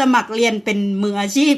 สมัครเรียนเป็นมืออาชีพ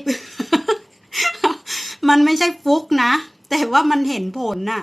มันไม่ใช่ฟุกนะ แต่ว่ามันเห็นผลน่ะ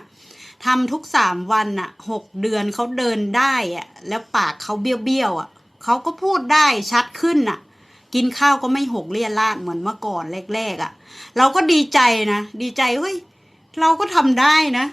ทำทุกสามวันน่ะหกเดือนเขาเดินได้อะแล้วปากเขาเบี้ยวๆอะเขาก็พูดได้ชัดขึ้นน่ะ กินข้าวก็ไม่หกเลี่ยราดเหมือนเมื่อก่อนแรกๆอะ เราก็ดีใจนะดีใจเฮ้ยเราก็ทำได้นะ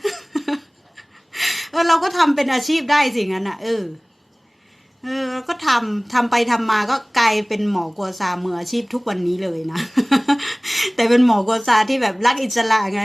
เออเราก็ทำเป็นอาชีพได้สิงั้นอะเออเออก็ ทำทำไปทำมาก็กลายเป็นหมอกัวซามืออาชีพทุกวันนี้เลยนะ แต่เป็นหมอกัวซาที่แบบรักอิสระไง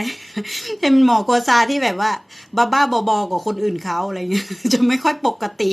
เป็นหมอกัวซาที่แบบว่า บ้าบ้าๆบอๆกว่าคนอื่นเขาอะไรเงี้ยจะไม่ค่อยปกติ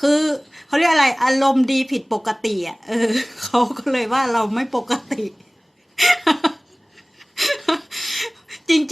คือเขาเรียกอะไร อารมณ์ดีผิดปกติอะเออเขาก็เลยว่าเราไม่ปกติ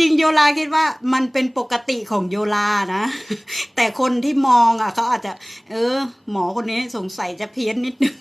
ริง ๆ โยลาคิดว่ามันเป็นปกติของโยลานะ แต่คนที่มองอะเขาอาจจะ เออ หมอคนนี้สงสัยจะเพี้ยนนิดนึง